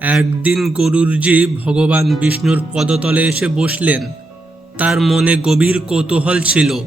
একদিন গরুরজি ভগবান বিষ্ণুর পদতলে এসে বসলেন। তার মনে গভীর কৌতূহল ছিল।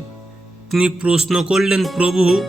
তিনি প্রশ্ন করলেন, প্রভু,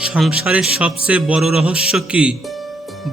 সংসারের সবচেয়ে বড় রহস্য কি?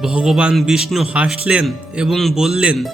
ভগবান বিষ্ণু হাসলেন এবং বললেন,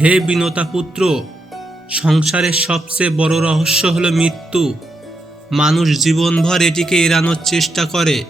হে বিনতা পুত্র, সংসারের সবচেয়ে বড় রহস্য হলো মৃত্যু। মানুষ জীবনভর এটিকে এড়ানোর চেষ্টা করে,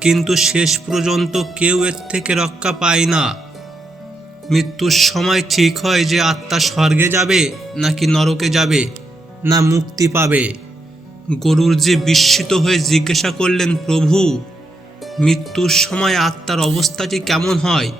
কিন্তু শেষ পর্যন্ত কেউ এর থেকে রক্ষা পায় না। মৃত্যুর সময় ঠিক হয় যে আত্মা স্বর্গে যাবে নাকি নরকে যাবে, না মুক্তি পাবে। গরুর যে বিস্মিত হয়ে জিজ্ঞাসা করলেন, প্রভু, মৃত্যুর সময় আত্মার অবস্থাটি কেমন হয়?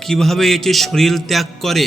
কীভাবে এটি শরীর ত্যাগ করে?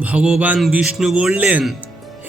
ভগবান বিষ্ণু বললেন,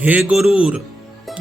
হে গরুর,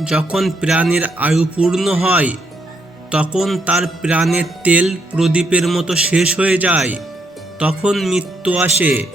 যখন প্রাণীর আয়ু পূর্ণ হয়, তখন তার প্রাণের তেল প্রদীপের মতো শেষ হয়ে যায়। তখন মৃত্যু আসে।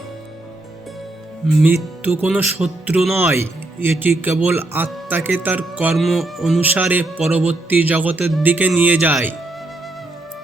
মৃত্যু কোনো শত্রু নয়। এটি কেবল আত্মাকে তার কর্ম অনুসারে পরবর্তী জগতের দিকে নিয়ে যায়।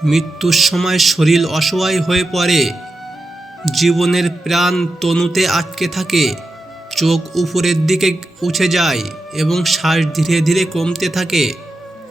মৃত্যুর সময় শরীর অসহায় হয়ে পড়ে। জীবনের প্রাণ তনুতে আটকে থাকে। চোখ উপরের দিকে উঠে যায় এবং শ্বাস ধীরে ধীরে কমতে থাকে।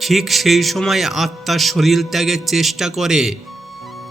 ঠিক সেই সময় আত্মা শরীর ত্যাগের চেষ্টা করে।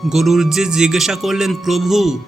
গরুরজি জিজ্ঞাসা করলেন, প্রভু,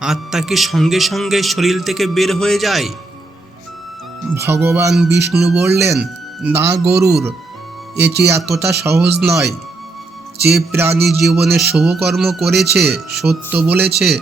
আত্মা কি সঙ্গে সঙ্গে শরীর থেকে বের হয়ে যায়? ভগবান বিষ্ণু বললেন, না গরুর এটি এতটা সহজ নয়। যে প্রাণী জীবনে শুভকর্ম করেছে, সত্য বলেছে,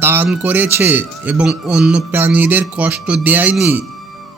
দান করেছে এবং অন্য প্রাণীদের কষ্ট দেয়নি,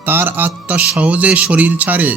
তার আত্মা সহজেই শরীর ছাড়ে।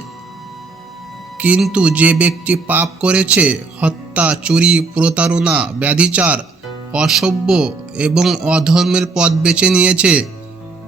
কিন্তু যে ব্যক্তি পাপ করেছে, হত্যা চুরি, প্রতারণা ব্যাধিচার অসভ্য এবং অধর্মের পথ বেছে নিয়েছে।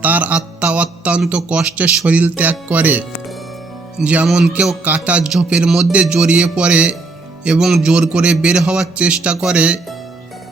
তার আত্মা অত্যন্ত কষ্টের শরীর ত্যাগ করে। যেমন কেউ কাটার ঝোপের মধ্যে জড়িয়ে পড়ে এবং জোর করে বের হওয়ার চেষ্টা করে,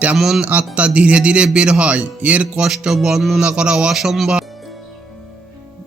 তেমন আত্মা ধীরে ধীরে বের হয়। এর কষ্ট বর্ণনা করা অসম্ভব।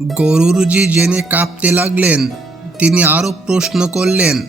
গরুরজি জেনে কাঁপতে লাগলেন, তিনি আরও প্রশ্ন করলেন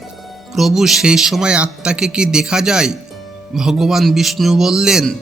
প্রভু সেই সময় আত্মাকে কি দেখা যায়? ভগবান বিষ্ণু বললেন,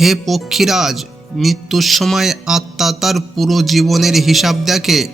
হে পক্ষীরাজ, মৃত্যুর সময় আত্মা তার পুরো জীবনের হিসাব দেখে,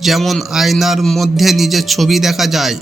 যেমন আয়নার মধ্যে নিজের ছবি দেখা যায়,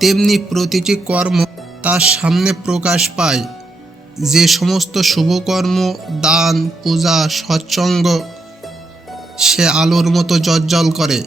তেমনি প্রতিটি কর্ম তার সামনে প্রকাশ পায়। যে সমস্ত শুভকর্ম দান, পূজা, সৎসঙ্গ, সে আলোর মতো জজ্জল করে।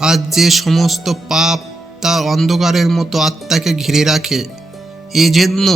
আর যে সমস্ত পাপ তা অন্ধকারের মতো আত্মাকে ঘিরে রাখে। এজন্য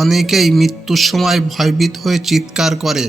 অনেকেই মৃত্যুর সময় ভয়ভীত হয়ে চিৎকার করে।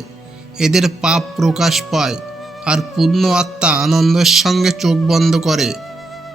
এদের পাপ প্রকাশ পায় আর পূর্ণ আত্মা আনন্দের সঙ্গে চোখ বন্ধ করে,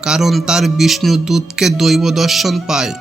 কারণ তার বিষ্ণু দূতকে দৈব দর্শন পায়।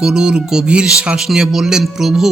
গরুর গভীর শ্বাস নিয়ে বললেন, প্রভু,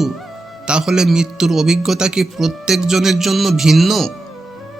তাহলে মৃত্যুর অভিজ্ঞতা কি প্রত্যেকজনের জন্য ভিন্ন?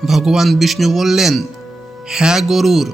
ভগবান বিষ্ণু বললেন হ্যাঁ গরুর।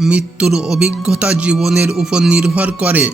মৃত্যুর অভিজ্ঞতা জীবনের উপর নির্ভর করে।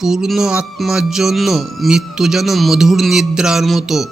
পূর্ণ আত্মার জন্য মৃত্যু যেন মধুর নিদ্রার মতো,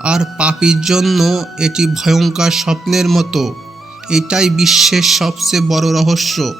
আর পাপির জন্য এটি ভয়ঙ্কর স্বপ্নের মতো। এটাই বিশ্বের সবচেয়ে বড় রহস্য।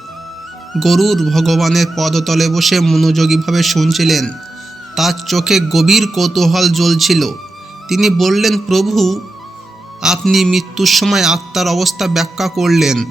গরুর ভগবানের পদতলে বসে মনোযোগীভাবে শুনছিলেন। তার চোখে গভীর কৌতূহল জ্বলছিল। তিনি বললেন, প্রভু, আপনি মৃত্যুর সময় আত্মার অবস্থা ব্যাখ্যা করলেন।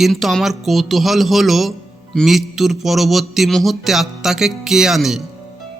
কিন্তু আমার কৌতূহল হলো, মৃত্যুর পরবর্তী মুহূর্তে আত্মাকে কে আনে?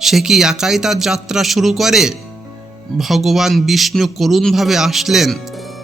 সে কি একাই তার যাত্রা শুরু করে? ভগবান বিষ্ণু করুণভাবে আসলেন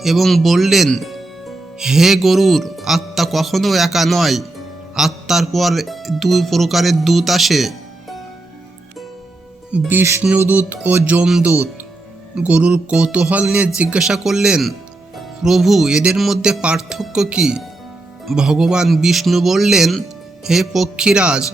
এবং বললেন, হে গরুর, আত্মা কখনো একা নয়। আত্মার পর দুই প্রকারের দূত আসে। বিষ্ণুদূত ও যমদূত। গরুর কৌতূহল নিয়ে জিজ্ঞাসা করলেন, প্রভু, এদের মধ্যে পার্থক্য কি? ভগবান বিষ্ণু বললেন, হে পক্ষীরাজ,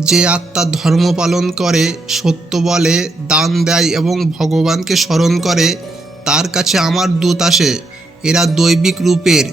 যে আত্মা ধর্ম পালন করে, সত্য বলে, দান দেয় এবং ভগবানকে স্মরণ করে, তার কাছে আমার দূত আসে। এরা দৈবিক রূপের।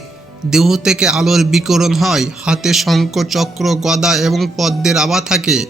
দেহ থেকে আলোর বিকরণ হয়। হাতে শঙ্খ চক্র, গদা এবং পদ্মের আভা থাকে।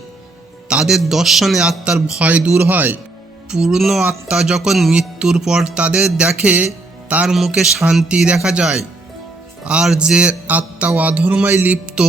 তাদের দর্শনে আত্মার ভয় দূর হয়। পূর্ণ আত্মা যখন মৃত্যুর পর তাদের দেখে, তার মুখে শান্তি দেখা যায়। আর যে আত্মা অধর্মায় লিপ্ত,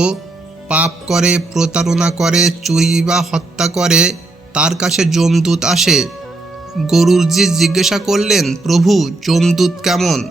পাপ করে, প্রতারণা করে, চুরি বা হত্যা করে, তার কাছে যমদূত আসে। গরুর গরুরজি জিজ্ঞাসা করলেন, প্রভু, যমদূত কেমন?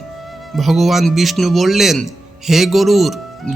ভগবান বিষ্ণু বললেন, হে গরুর,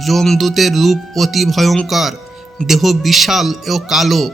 যমদূতের রূপ অতি ভয়ঙ্কর, দেহ বিশাল ও কালো,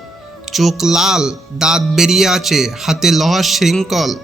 চোখ লাল, দাঁত বেরিয়ে আছে, হাতে লোহার শৃঙ্খল,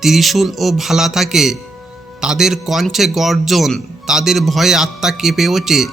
ত্রিশূল ও ভালা থাকে, তাদের কণ্ঠে গর্জন। তাদের ভয়ে আত্মা কেঁপে ওঠে।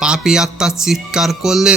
পাপি আত্মা চিৎকার করলে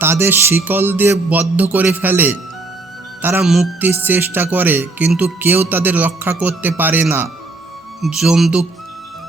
তাদের শিকল দিয়ে বদ্ধ করে ফেলে। তারা মুক্তির চেষ্টা করে, কিন্তু কেউ তাদের রক্ষা করতে পারে না। জমদুক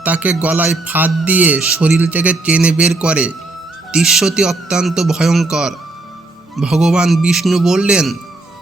তাকে গলায় ফাঁদ দিয়ে শরীর থেকে টেনে বের করে। দৃশ্যটি অত্যন্ত ভয়ঙ্কর। ভগবান বিষ্ণু বললেন,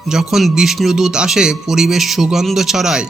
যখন বিষ্ণুদূত আসে, পরিবেশ সুগন্ধ ছড়ায়,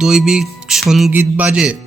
দৈবিক সংগীত বাজে।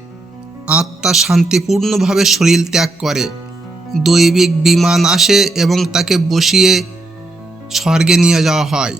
আত্মা শান্তিপূর্ণভাবে শরীর ত্যাগ করে। দৈবিক বিমান আসে এবং তাকে বসিয়ে স্বর্গে নিয়ে যাওয়া হয়।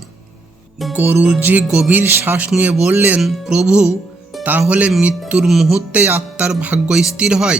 গরুরজি গভীর শ্বাস নিয়ে বললেন, প্রভু, তাহলে মৃত্যুর মুহূর্তেই আত্মার ভাগ্য স্থির হয়?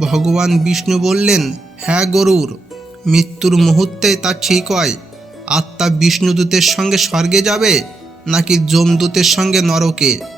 ভগবান বিষ্ণু বললেন হ্যাঁ গরুর, মৃত্যুর মুহূর্তেই তা ঠিক হয়। আত্মা বিষ্ণুদূতের সঙ্গে স্বর্গে যাবে নাকি যমদূতের সঙ্গে নরকে?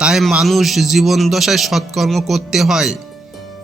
তাই মানুষ জীবন দশায় সৎকর্ম করতে হয়।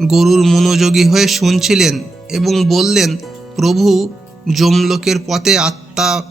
গরুর মনোযোগী হয়ে শুনছিলেন এবং বললেন, প্রভু, যমলোকের পথে আত্মা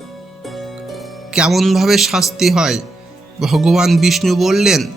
কেমনভাবে শাস্তি হয়? ভগবান বিষ্ণু বললেন,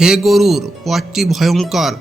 হে গরুর, পথটি ভয়ঙ্কর।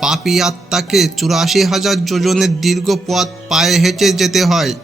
পাপী আত্মাকে চুরাশি হাজার যোজনের দীর্ঘ পথ পায়ে হেঁটে যেতে হয়।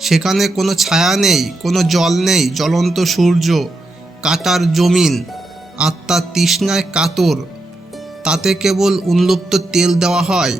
সেখানে কোনো ছায়া নেই, কোনো জল নেই, জ্বলন্ত সূর্য, কাটার জমিন। আত্মা তৃষ্ণায় কাতর, তাতে কেবল উন্লুপ্ত তেল দেওয়া হয়।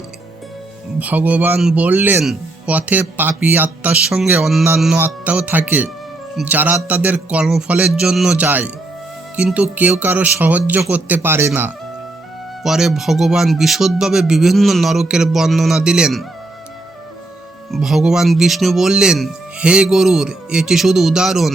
ভগবান বললেন, পথে পাপি আত্মার সঙ্গে অন্যান্য আত্মাও থাকে, যারা তাদের কর্মফলের জন্য যায়, কিন্তু কেউ কারও সাহায্য করতে পারে না। পরে ভগবান বিশদভাবে বিভিন্ন নরকের বর্ণনা দিলেন। ভগবান বিষ্ণু বললেন, হে গরুর, এটি শুধু উদাহরণ।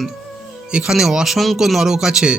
এখানে অসংখ্য নরক আছে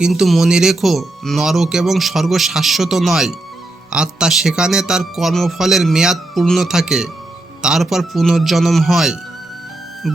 কিন্তু মনে রেখো, নরক এবং স্বর্গ শাশ্বত নয়। আত্মা সেখানে তার কর্মফলের মেয়াদ পূর্ণ থাকে, তারপর পুনর্জন্ম হয়।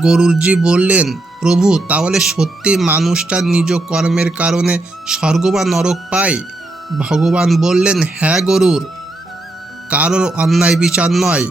গরুরজি বললেন, প্রভু, তাহলে সত্যি মানুষটা নিজ কর্মের কারণে স্বর্গ বা নরক পায়? ভগবান বললেন হ্যাঁ গরুর, কারোর অন্যায় বিচার নয়।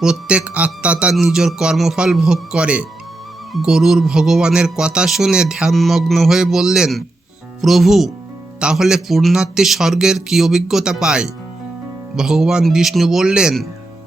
প্রত্যেক আত্মা তার নিজের কর্মফল ভোগ করে। গরুর ভগবানের কথা শুনে ধ্যানমগ্ন হয়ে বললেন প্রভু, তাহলে পূর্ণার্থী স্বর্গের কি অভিজ্ঞতা পায় ভগবান বিষ্ণু বললেন,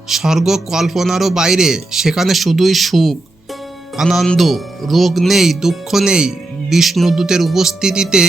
স্বর্গ কল্পনারও বাইরে, সেখানে শুধুই সুখ, আনন্দ, রোগ নেই, দুঃখ নেই বিষ্ণুদূতের উপস্থিতিতে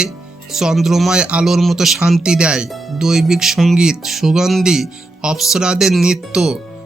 চন্দ্রময় আলোর মতো শান্তি দেয়, দৈবিক সংগীত, সুগন্ধি, অপ্সরাদের নৃত্য,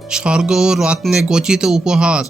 স্বর্গ ও রত্নে গচিত উপহার।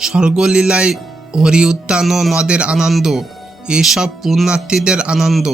স্বর্গলীলায় হরি উত্থান ও নদের আনন্দ এইসব পুণ্যার্থীদের আনন্দ।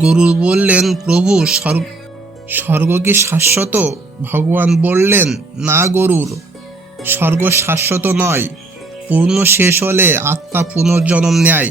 গুরু বললেন, প্রভু, স্বর্গ স্বর্গ কি শাশ্বত? ভগবান বললেন, না গরুর। স্বর্গ শাশ্বত নয়। পূর্ণ শেষ হলে আত্মা পুনর্জন্ম নেয়।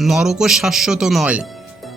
নরকও শাশ্বত নয়।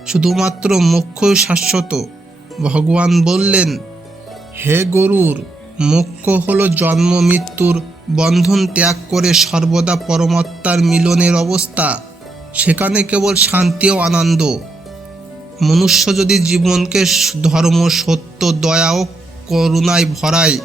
শুধুমাত্র মোক্ষই শাশ্বত। ভগবান বললেন, হে গরুর, মোক্ষ হলো জন্ম, মৃত্যুর বন্ধন ত্যাগ করে সর্বদা পরমাত্মার মিলনের অবস্থা। সেখানে কেবল শান্তি ও আনন্দ। মনুষ্য যদি জীবনকে ধর্ম, সত্য, দয়া ও করুণায় ভরায়,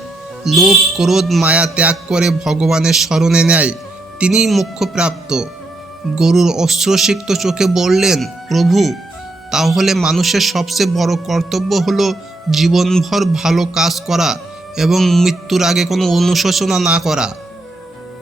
লোভ, ক্রোধ, মায়া ত্যাগ করে ভগবানের স্মরণে নেয়, তিনিই মোক্ষপ্রাপ্ত। গরুর অস্ত্রসিক্ত চোখে বললেন, প্রভু, তাহলে মানুষের সবচেয়ে বড় কর্তব্য হলো জীবনভর ভালো কাজ করা এবং মৃত্যুর আগে কোনো অনুশোচনা না করা।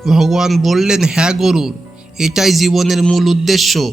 ভগবান বললেন হ্যাঁ গরুর এটাই জীবনের মূল উদ্দেশ্য।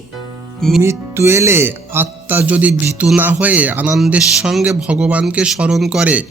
মৃত্যু এলে আত্মা যদি ভীতু না হয়ে আনন্দের সঙ্গে ভগবানকে স্মরণ করে,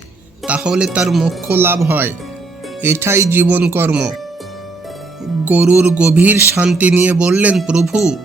তাহলে তার মোক্ষ লাভ হয়। এটাই জীবন কর্ম। গরুর গভীর শান্তি নিয়ে বললেন, প্রভু,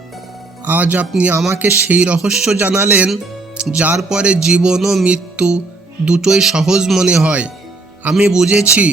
আজ আপনি আমাকে সেই রহস্য জানালেন, যার পরে জীবন ও মৃত্যু দুটোই সহজ মনে হয়। আমি বুঝেছি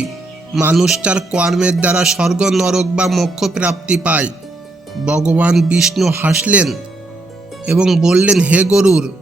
মানুষ তার কর্মের দ্বারা স্বর্গ, নরক বা মোক্ষ প্রাপ্তি পায়। ভগবান বিষ্ণু হাসলেন এবং বললেন, হে গরুর,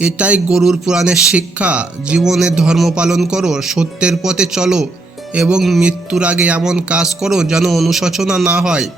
এটাই গরুর পুরাণের শিক্ষা। জীবনে ধর্ম পালন করো, সত্যের পথে চলো এবং মৃত্যুর আগে এমন কাজ করো যেন অনুশোচনা না হয়।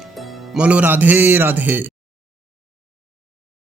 বলো, রাধে রাধে।